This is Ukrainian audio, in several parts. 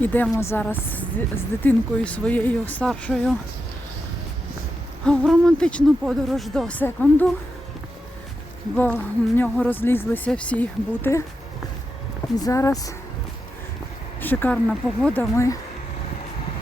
Йдемо зараз з, дитинкою своєю старшою в романтичну подорож до секунду, бо в нього розлізлися всі бути. І зараз шикарна погода. Ми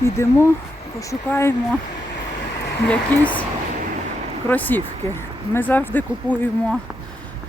йдемо, пошукаємо якісь кросівки. Ми завжди купуємо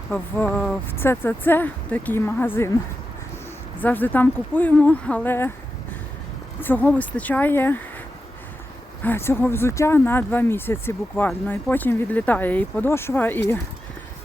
в, в ЦЦЦ такий магазин. Завжди там купуємо, але цього вистачає е, цього взуття на два місяці буквально. І потім відлітає і подошва, і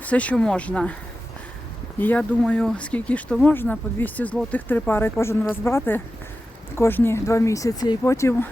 все, що можна. І я думаю, скільки ж то можна, по 200 злотих три пари кожен раз брати кожні два місяці. І потім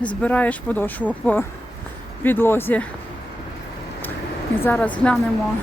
збираєш подошву по підлозі. І зараз глянемо,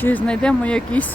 чи знайдемо якісь,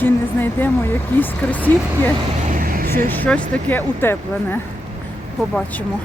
чи не знайдемо якісь кросівки, чи щось таке утеплене. Побачимо.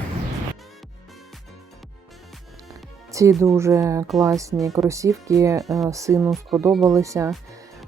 Ці дуже класні кросівки е, сину сподобалися.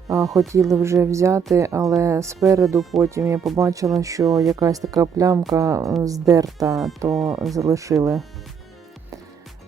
Хотіли вже взяти, але спереду потім я побачила, що якась така плямка е, здерта, то залишили.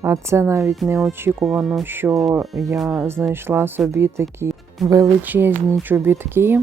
А це навіть неочікувано, що я знайшла собі такі величезні чобітки.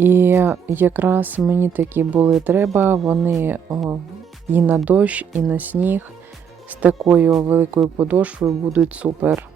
І якраз мені такі були треба. Вони о, і на дощ, і на сніг з такою великою подошвою будуть супер.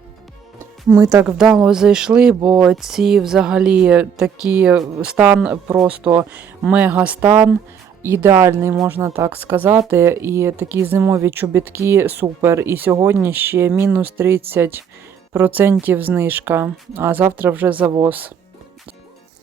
Ми так вдало зайшли, бо ці взагалі такі стан просто мега стан. Ідеальний, можна так сказати. І такі зимові чобітки супер. І сьогодні ще мінус 30% знижка, а завтра вже завоз.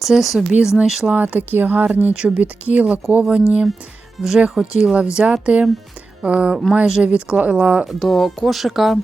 Це собі знайшла такі гарні чобітки, лаковані. Вже хотіла взяти, е, майже відклала до кошика.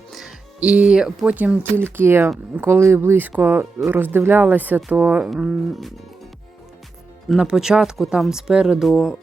І потім тільки коли близько роздивлялася, то на початку там спереду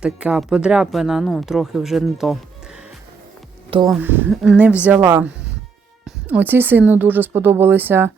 така подряпина, ну, трохи вже не то, то не взяла. Оці сину дуже сподобалися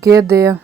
кеди.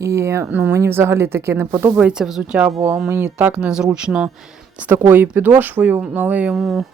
І ну, мені взагалі таке не подобається взуття, бо мені так незручно з такою підошвою, але йому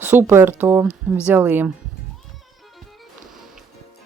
супер, то взяли.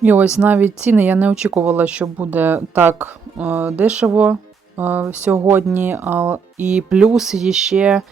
І ось навіть ціни я не очікувала, що буде так е, дешево е, сьогодні. А, і плюс ще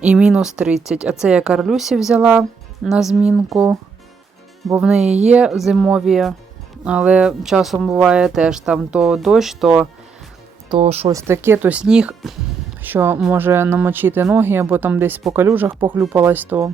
і мінус 30. А це я Карлюсі взяла на змінку, бо в неї є зимові, але часом буває теж там то дощ, то, то щось таке, то сніг, що може намочити ноги, або там десь по калюжах похлюпалась, то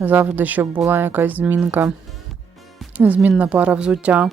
завжди, щоб була якась змінка. Змінна пара взуття.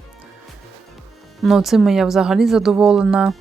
Ну, цим я взагалі задоволена,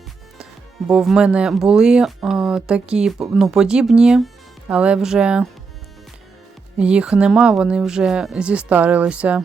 бо в мене були е, такі ну, подібні, але вже їх нема, вони вже зістарилися.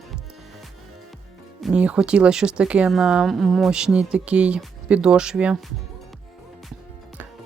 І хотіла щось таке на мощній такій підошві.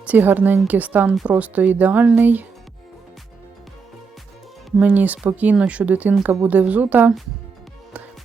Ці гарненький стан просто ідеальний. Мені спокійно, що дитинка буде взута.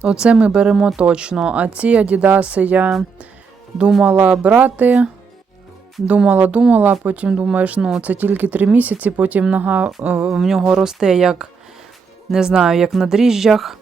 Оце ми беремо точно. А ці адідаси я думала брати. Думала, думала, потім думаєш, ну, це тільки три місяці, потім нога е, в нього росте, як, не знаю, як на дріжджах.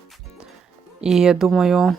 І я думаю,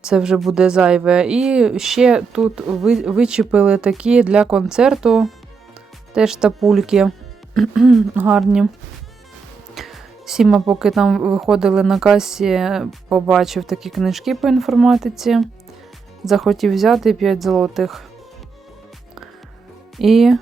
це вже буде зайве. І ще тут ви- вичепили такі для концерту. Теж тапульки гарні. Сіма, поки там виходили на касі, побачив такі книжки по інформатиці. Захотів взяти 5 злотих. І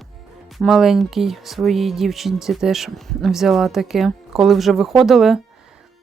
маленькій своїй дівчинці теж взяла таке. Коли вже виходили,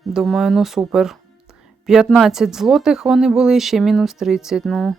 думаю, ну супер. 15 злотих вони були, ще мінус 30. Ну,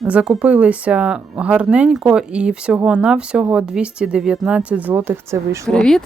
закупилися гарненько і всього-навсього 219 злотих це вийшло. Привіт!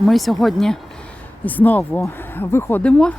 Ми сьогодні знову виходимо.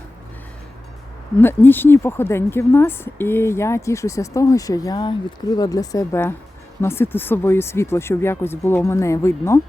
Нічні походеньки в нас, і я тішуся з того, що я відкрила для себе носити з собою світло, щоб якось було мене видно.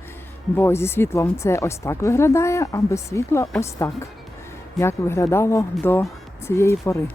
Бо зі світлом це ось так виглядає, а без світла ось так. Як виглядало до цієї пори.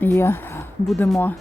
І будемо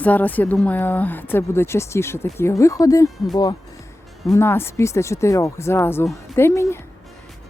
Зараз я думаю, це буде частіше такі виходи, бо в нас після чотирьох зразу темінь,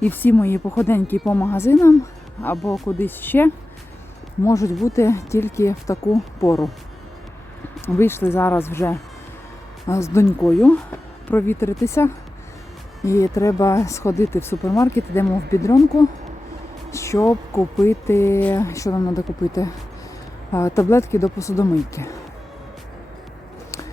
і всі мої походеньки по магазинам або кудись ще можуть бути тільки в таку пору. Вийшли зараз вже з донькою провітритися. І треба сходити в супермаркет, йдемо в бідронку, щоб купити. Що нам треба купити? Таблетки до посудомийки.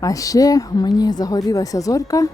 А ще мені загорілася зорька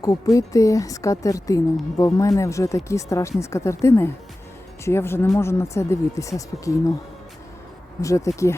купити скатертину, бо в мене вже такі страшні скатертини, що я вже не можу на це дивитися спокійно. Вже такі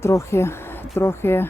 трохи, трохи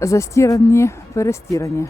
застірані, перестірані.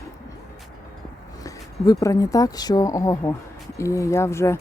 Випрані так, що ого. І я вже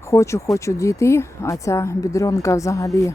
хочу, хочу дійти, а ця бідронка взагалі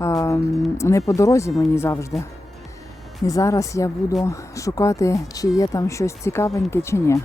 ем, не по дорозі мені завжди. І зараз я буду шукати, чи є там щось цікавеньке, чи ні.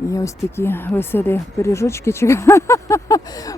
І ось такі веселі пиріжочки.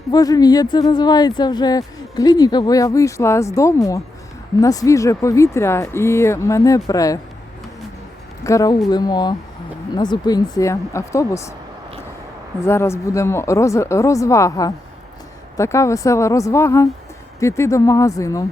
Боже мій, це називається вже клініка, бо я вийшла з дому на свіже повітря і мене пре. Караулимо на зупинці автобус. Зараз будемо роз... розвага. Така весела розвага піти до магазину.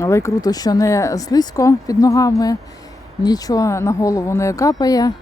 Але круто, що не слизько під ногами, нічого на голову не капає,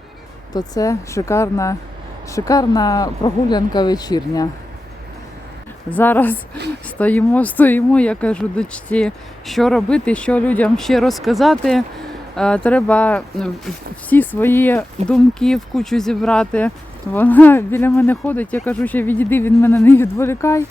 то це шикарна, шикарна прогулянка вечірня. Зараз стоїмо, стоїмо, я кажу дочці, що робити, що людям ще розказати. Е, Треба всі свої думки в кучу зібрати. Вона біля мене ходить, я кажу, що відійди від мене, не відволікай,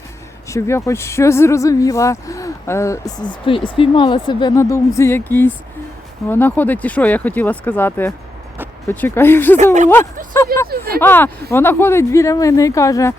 щоб я хоч щось зрозуміла, е, спіймала себе на думці якійсь. Вона ходить і що я хотіла сказати? Почекай, я вже забула. А, вона ходить біля мене і каже.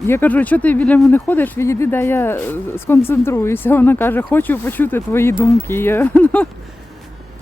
Я кажу, що ти біля мене ходиш, відійди, дай я е, сконцентруюся. Вона каже, хочу почути твої думки. Ну,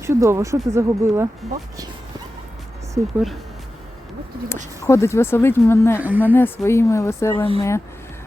Чудово, що ти загубила? Бабки. Супер. Ходить, веселить мене, мене своїми веселими,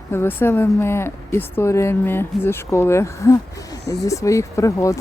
веселими історіями зі школи, зі своїх пригод.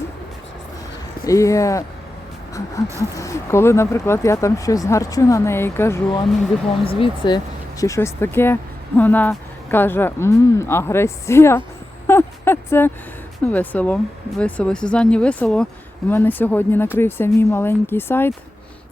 І коли, наприклад, я там щось гарчу на неї і кажу, а ну бігом звідси, чи щось таке, вона каже, мм, агресія. Це ну, весело. Весело. Сюзанні весело. У мене сьогодні накрився мій маленький сайт,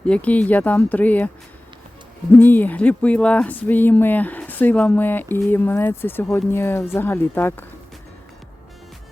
який я там три дні ліпила своїми силами, і мене це сьогодні взагалі так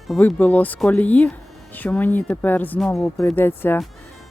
вибило з колії, що мені тепер знову прийдеться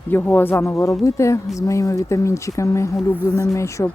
його заново робити з моїми вітамінчиками улюбленими, щоб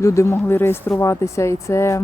люди могли реєструватися. І це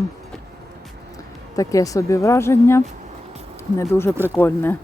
таке собі враження, не дуже прикольне.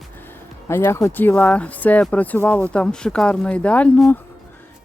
А я хотіла, все працювало там шикарно, ідеально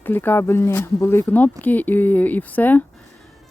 клікабельні були кнопки і, і все.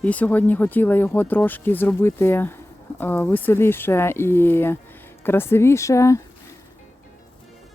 І сьогодні хотіла його трошки зробити е, веселіше і красивіше.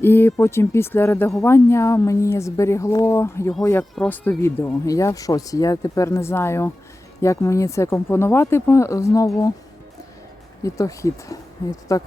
І потім після редагування мені зберігло його як просто відео. Я в шоці. Я тепер не знаю, як мені це компонувати знову. І то хід. І то так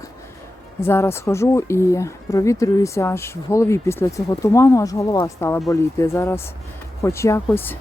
зараз хожу і провітрююся аж в голові після цього туману, аж голова стала боліти. Зараз хоч якось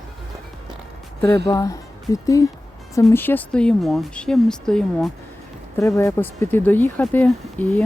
треба піти. Це ми ще стоїмо, ще ми стоїмо. Треба якось піти доїхати і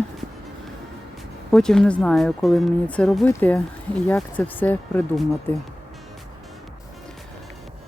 потім не знаю, коли мені це робити і як це все придумати.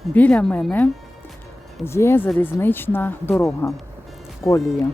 Біля мене є залізнична дорога, колії.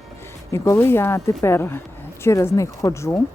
І коли я тепер через них ходжу,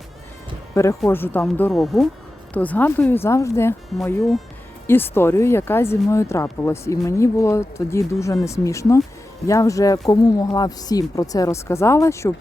переходжу там дорогу, то згадую завжди мою історію, яка зі мною трапилась. І мені було тоді дуже несмішно. Я вже кому могла всім про це розказала, щоб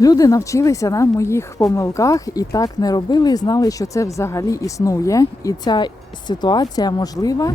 люди навчилися на моїх помилках і так не робили, і знали, що це взагалі існує. І ця ситуація можлива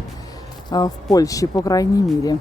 в Польщі, по крайній мірі,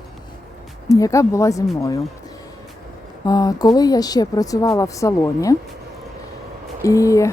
яка була зі мною. Коли я ще працювала в салоні, і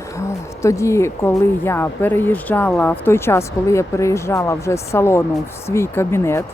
тоді, коли я переїжджала, в той час, коли я переїжджала вже з салону в свій кабінет,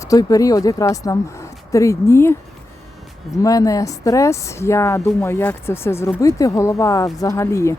в той період якраз там три дні В мене стрес, я думаю, як це все зробити. Голова взагалі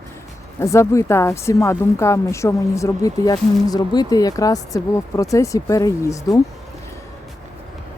забита всіма думками, що мені зробити, як мені зробити. Якраз це було в процесі переїзду.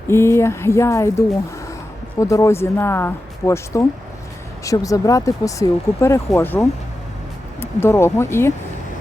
І я йду по дорозі на пошту, щоб забрати посилку. Переходжу дорогу і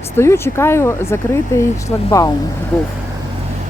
стою, чекаю, закритий шлагбаум був.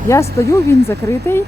Я стою, він закритий.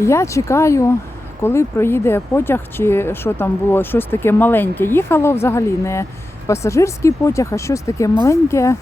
І я чекаю, коли проїде потяг, чи що там було, щось таке маленьке їхало взагалі, не пасажирський потяг, а щось таке маленьке,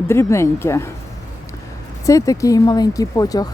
дрібненьке. Цей такий маленький потяг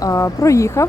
а, проїхав.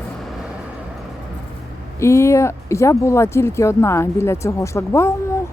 І я була тільки одна біля цього шлагбауму.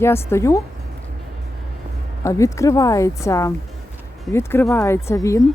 Я стою, відкривається, відкривається він.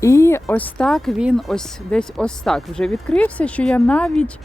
І ось так він ось десь ось так вже відкрився, що я навіть,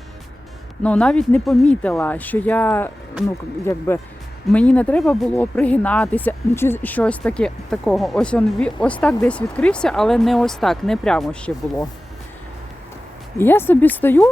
ну, навіть не помітила, що я, ну, якби, мені не треба було пригинатися, чи щось таке такого. Ось він ось так десь відкрився, але не ось так, не прямо ще було. Я собі стою,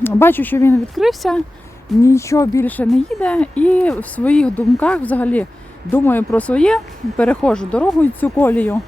бачу, що він відкрився, нічого більше не їде, і в своїх думках взагалі думаю про своє, переходжу дорогу цю колію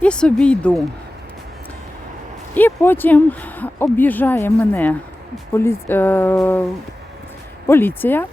і собі йду. І потім об'їжджає мене полі... е... поліція,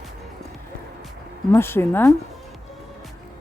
машина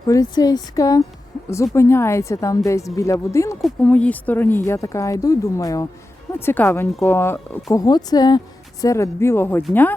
поліцейська, зупиняється там десь біля будинку по моїй стороні. Я така йду і думаю, ну цікавенько, кого це серед білого дня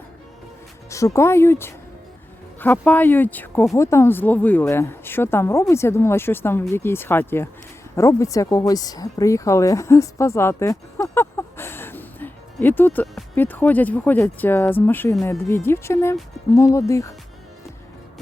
шукають, хапають, кого там зловили. Що там робиться? Я думала, щось там в якійсь хаті робиться, когось приїхали спасати. І тут підходять, виходять е, з машини дві дівчини молодих.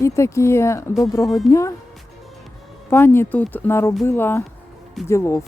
І такі доброго дня. Пані тут наробила ділов.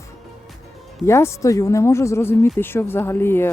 Я стою, не можу зрозуміти, що взагалі е,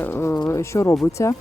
що робиться.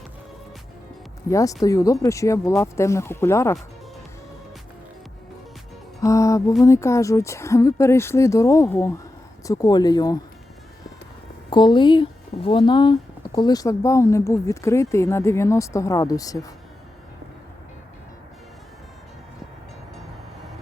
Я стою. Добре, що я була в темних окулярах. А, бо вони кажуть, ви перейшли дорогу цю колію, коли вона, коли шлагбаум не був відкритий на 90 градусів.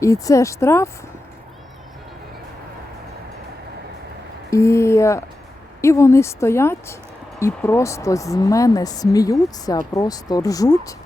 І це штраф. І, і вони стоять і просто з мене сміються, просто ржуть.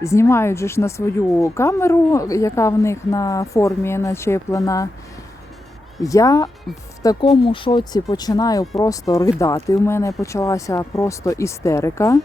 Знімають ж на свою камеру, яка в них на формі начеплена. Я в такому шоці починаю просто ридати. У мене почалася просто істерика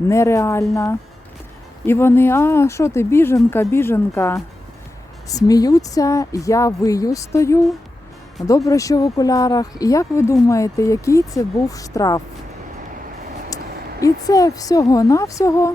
нереальна. І вони, а що ти, біженка, біженка, сміються, я вию стою. Добре, що в окулярах. І як ви думаєте, який це був штраф? І це всього-навсього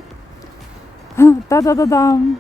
та-да-да-дам!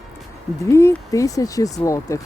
Дві тисячі злотих.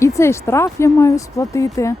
І цей штраф я маю сплатити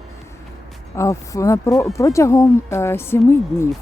протягом е, сіми днів.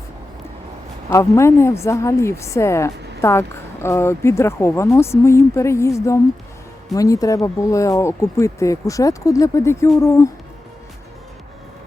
А в мене взагалі все так е, підраховано з моїм переїздом. Мені треба було купити кушетку для педикюру.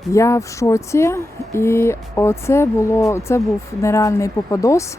Я в шоці, і оце було, це був нереальний попадос.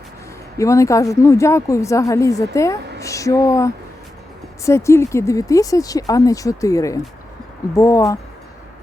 І вони кажуть: ну дякую взагалі за те, що це тільки 2000, а не 4. Бо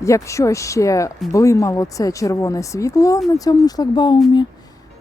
якщо ще блимало це червоне світло на цьому шлагбаумі,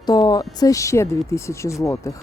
то це ще 2000 злотих.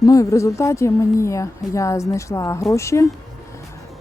Ну і в результаті мені я знайшла гроші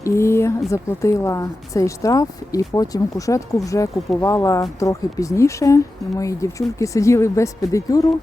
і заплатила цей штраф, і потім кушетку вже купувала трохи пізніше. І мої дівчульки сиділи без педикюру,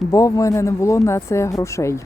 бо в мене не було на це грошей.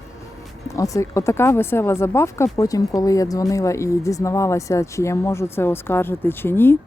Оце отака весела забавка. Потім, коли я дзвонила і дізнавалася, чи я можу це оскаржити чи ні.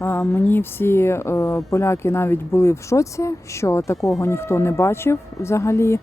Мені всі е, поляки навіть були в шоці, що такого ніхто не бачив взагалі.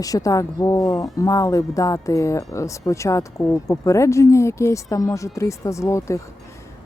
Що так, бо мали б дати е, спочатку попередження якесь, там може 300 злотих.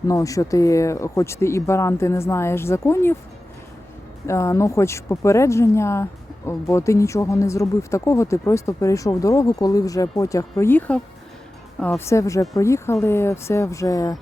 Ну, що ти, хоч ти і баран, ти не знаєш законів, е, ну хоч попередження, бо ти нічого не зробив такого, ти просто перейшов дорогу, коли вже потяг проїхав, все вже проїхали, все вже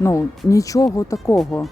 ну, нічого такого.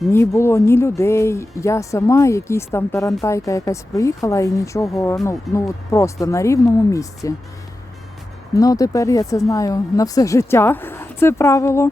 Ні було ні людей. Я сама, якийсь там тарантайка якась проїхала і нічого, ну, ну просто на рівному місці. Ну, тепер я це знаю на все життя, це правило.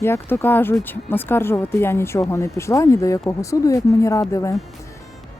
Як то кажуть, оскаржувати я нічого не пішла, ні до якого суду, як мені радили.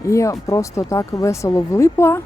І просто так весело влипла.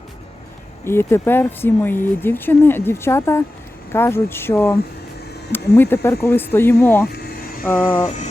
І тепер всі мої дівчини, дівчата кажуть, що ми тепер, коли стоїмо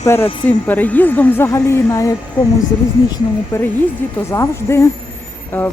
перед цим переїздом, взагалі на якомусь залізничному переїзді, то завжди е,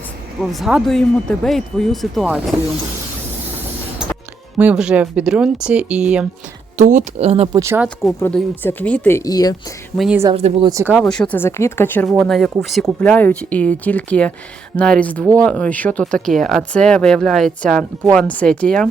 згадуємо тебе і твою ситуацію. Ми вже в бідрунці і. Тут е, на початку продаються квіти, і мені завжди було цікаво, що це за квітка червона, яку всі купляють, і тільки на Різдво, е, що то таке. А це виявляється пуансетія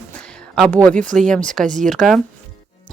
або віфлеємська зірка.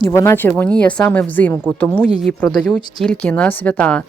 І вона червоніє саме взимку, тому її продають тільки на свята.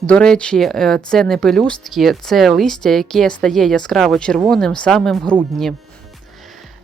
До речі, е, це не пелюстки, це листя, яке стає яскраво червоним саме в грудні.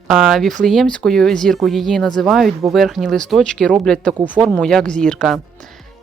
А віфлеємською зіркою її називають, бо верхні листочки роблять таку форму, як зірка.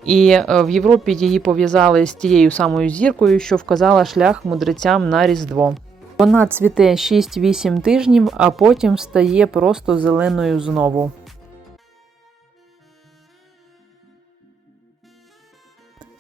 І е, в Європі її пов'язали з тією самою зіркою, що вказала шлях мудрецям на Різдво. Вона цвіте 6-8 тижнів, а потім стає просто зеленою знову.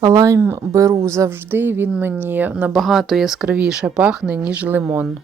Лайм беру завжди, він мені набагато яскравіше пахне, ніж лимон.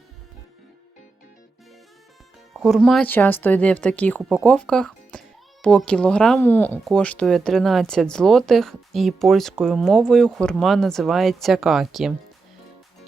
Хурма часто йде в таких упаковках. По кілограму коштує 13 злотих, і польською мовою хурма називається какі.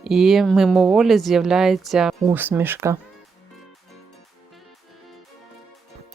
І мимоволі з'являється усмішка.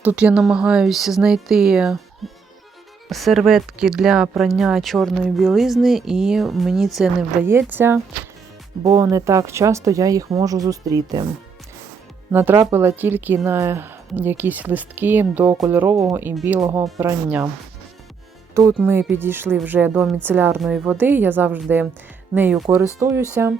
Тут я намагаюся знайти серветки для прання чорної білизни, і мені це не вдається, бо не так часто я їх можу зустріти натрапила тільки на якісь листки до кольорового і білого прання. Тут ми підійшли вже до міцелярної води, я завжди нею користуюся,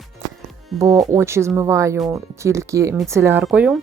бо очі змиваю тільки міцеляркою.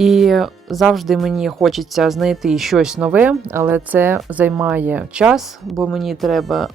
І завжди мені хочеться знайти щось нове, але це займає час, бо мені треба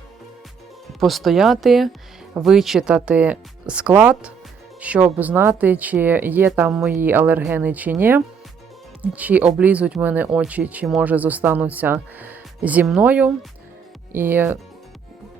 постояти, вичитати склад, щоб знати, чи є там мої алергени чи ні, чи облізуть мене очі, чи може зостануться зі мною. І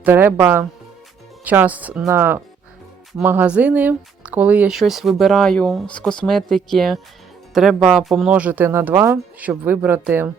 треба час на магазини, коли я щось вибираю з косметики, треба помножити на 2, щоб вибрати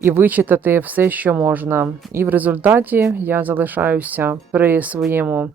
і вичитати все, що можна. І в результаті я залишаюся при своєму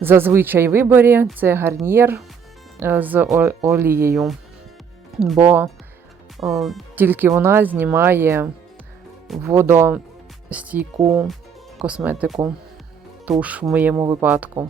зазвичай виборі це гарнір е, з олією, бо о, тільки вона знімає водостійку косметику, туш в моєму випадку.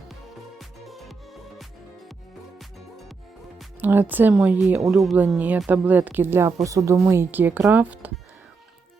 Це мої улюблені таблетки для посудомийки Крафт.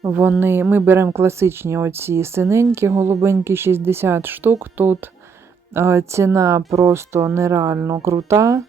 Вони, ми беремо класичні оці синенькі, голубенькі 60 штук. Тут е, ціна просто нереально крута.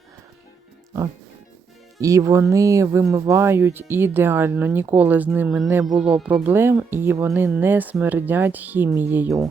І вони вимивають ідеально. Ніколи з ними не було проблем, і вони не смердять хімією.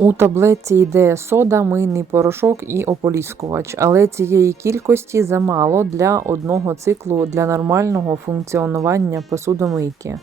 У таблетці йде сода, мийний порошок і ополіскувач, але цієї кількості замало для одного циклу для нормального функціонування посудомийки.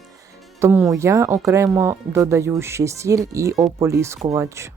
Тому я окремо додаю ще сіль і ополіскувач.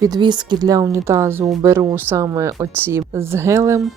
Підвіски для унітазу беру саме оці з гелем.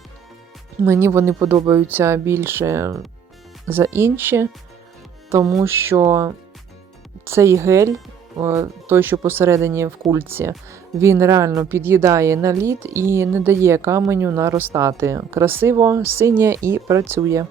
Мені вони подобаються більше за інші, тому що цей гель, е, той, що посередині в кульці, він реально під'їдає на лід і не дає каменю наростати. Красиво, синє і працює.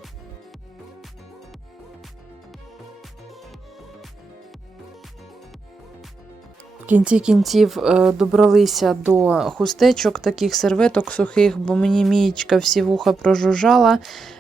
Кінці кінців е, добралися до хустечок, таких серветок сухих, бо мені мієчка всі вуха прожужжала.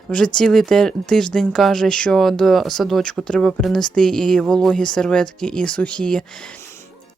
Вже цілий тиждень каже, що до садочку треба принести і вологі серветки, і сухі.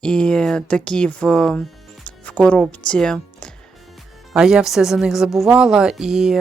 і такі в, в коробці. А я все за них забувала і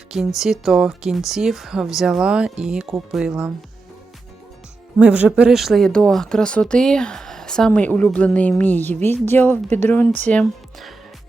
в кінці то кінців взяла і купила. Ми вже перейшли до красоти. Самий улюблений мій відділ в бідрюнці.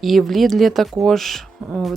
І в Лідлі також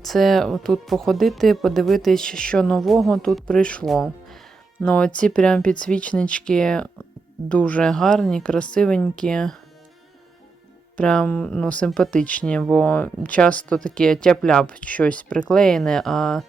це тут походити, подивитись, що нового тут прийшло. Ну, ці прям підсвічнички дуже гарні, красивенькі, прям ну, симпатичні, бо часто таке тяп-ляп щось приклеєне, а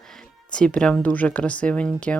ці прям дуже красивенькі.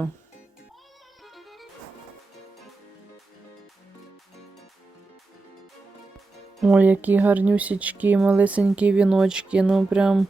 Ой, які гарнюсічки, малесенькі віночки, ну прям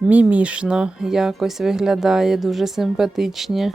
мімішно якось виглядає, дуже симпатичні.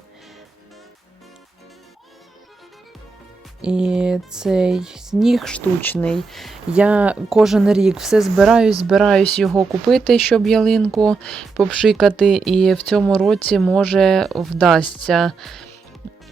І цей сніг штучний. Я кожен рік все збираюсь, збираюсь його купити, щоб ялинку попшикати. І в цьому році може вдасться.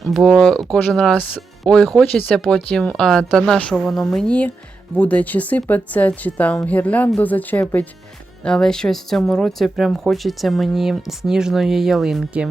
Бо кожен раз ой, хочеться потім, а та на що воно мені буде чи сипеться, чи там гірлянду зачепить. Але щось в цьому році прям хочеться мені сніжної ялинки.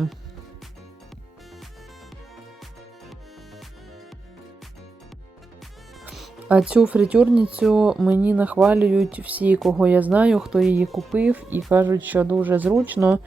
А цю фритюрницю мені нахвалюють всі, кого я знаю, хто її купив, і кажуть, що дуже зручно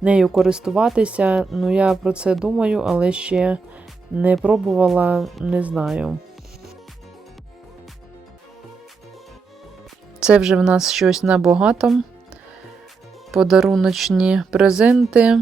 нею користуватися. Ну, я про це думаю, але ще не пробувала, не знаю. Це вже в нас щось набагато. Подаруночні презенти.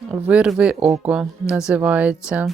Вирви око називається.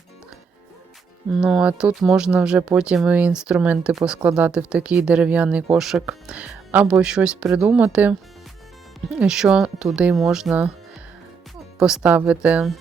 Ну, а тут можна вже потім і інструменти поскладати в такий дерев'яний кошик. Або щось придумати, що туди можна поставити.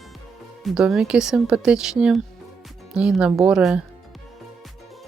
Домики симпатичні і набори.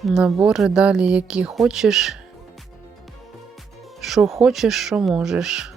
Набори далі, які хочеш. Що хочеш, що можеш.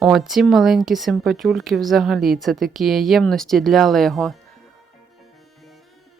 О, ці маленькі симпатюльки взагалі. Це такі ємності для Лего.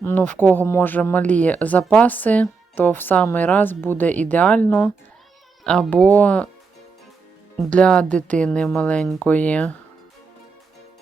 Ну, в кого може малі запаси, то в самий раз буде ідеально. Або для дитини маленької,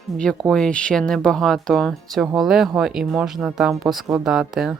в якої ще небагато цього Лего, і можна там поскладати.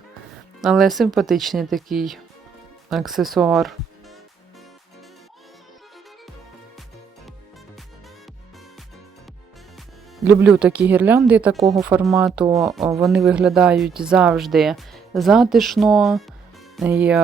Але симпатичний такий аксесуар. Люблю такі гірлянди такого формату. Вони виглядають завжди затишно. І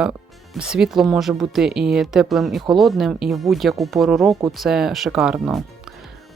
світло може бути і теплим, і холодним, і в будь-яку пору року це шикарно.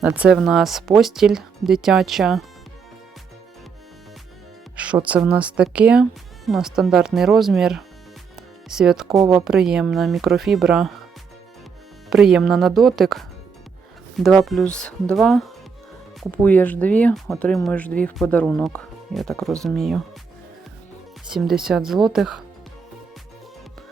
А це в нас постіль дитяча. Що це в нас таке? На стандартний розмір. Святкова, приємна мікрофібра. Приємна на дотик. 2 плюс 2. Купуєш дві, отримуєш дві в подарунок, я так розумію. 70 злотих.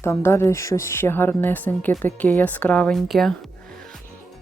Там далі щось ще гарнесеньке, таке яскравеньке.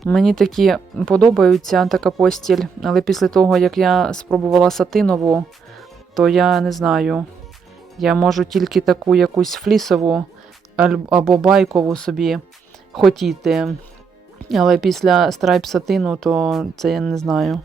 Мені такі подобаються така постіль, але після того, як я спробувала сатинову, то я не знаю. Я можу тільки таку якусь флісову або байкову собі хотіти. Але після страйп сатину, то це я не знаю.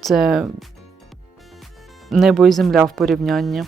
Це небо і земля в порівнянні.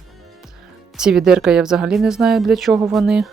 Ці відерка я взагалі не знаю, для чого вони.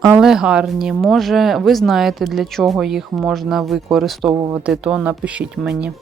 Але гарні. Може, ви знаєте, для чого їх можна використовувати, то напишіть мені.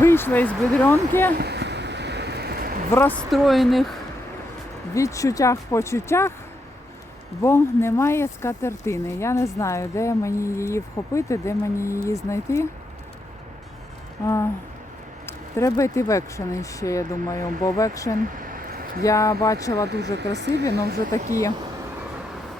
Вийшла із бедронки в розстроєних відчуттях, почуттях, бо немає скатертини. Я не знаю, де мені її вхопити, де мені її знайти. А, треба йти в екшен ще, я думаю, бо в екшен я бачила дуже красиві, але вже такі,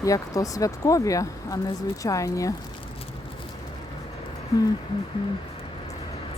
як то святкові, а не звичайні.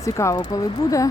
Цікаво, коли буде.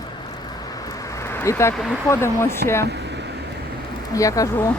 І так виходимо ще, я кажу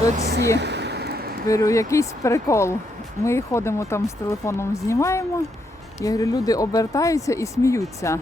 дочці, беру якийсь прикол. Ми ходимо там з телефоном, знімаємо Я говорю, люди обертаються і сміються.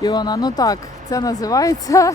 І вона, ну так, це називається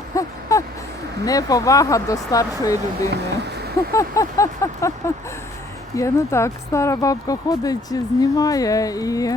неповага до старшої людини. Я ну так, стара бабка ходить, знімає і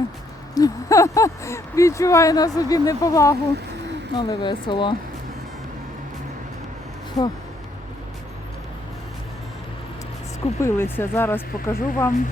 відчуває на собі неповагу. Але весело. Фу. Скупилися. Зараз покажу вам,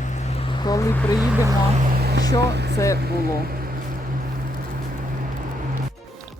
коли приїдемо, що це було.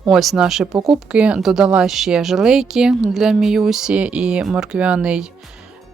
Ось наші покупки. Додала ще желейки для Міюсі і морквяний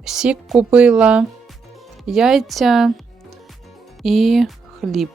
сік купила, яйця і хліб.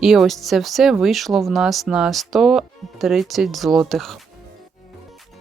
І ось це все вийшло в нас на 130 злотих.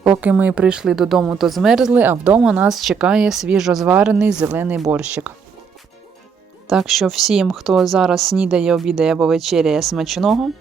Поки ми прийшли додому, то змерзли, а вдома нас чекає свіжозварений зелений борщик. Так що всім, хто зараз снідає, обідає або вечеряє смачного,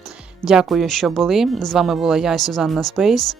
Дякую, що були. З вами була я, Сюзанна Спейс.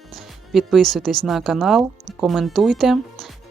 Підписуйтесь на канал, коментуйте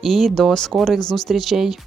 і до скорих зустрічей.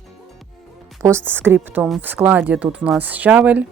Постскриптум в складі тут в нас щавель,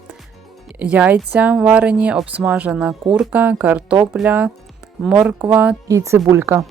яйця варені, обсмажена курка, картопля, морква і цибулька.